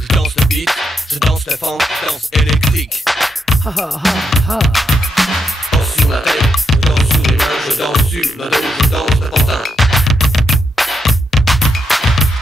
je danse le beat, je danse le funk, je danse électrique. Ha ha ha ha. Danse sur la tête, je danse sur les mains, je danse sur ma dos, je danse le pantin.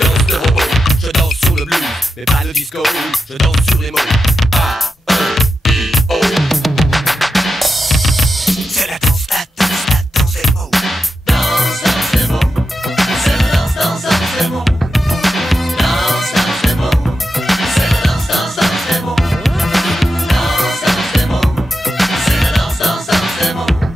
Danse le robot, je danse sur le blues, mais pas le disco, je danse sur les mots. Ah.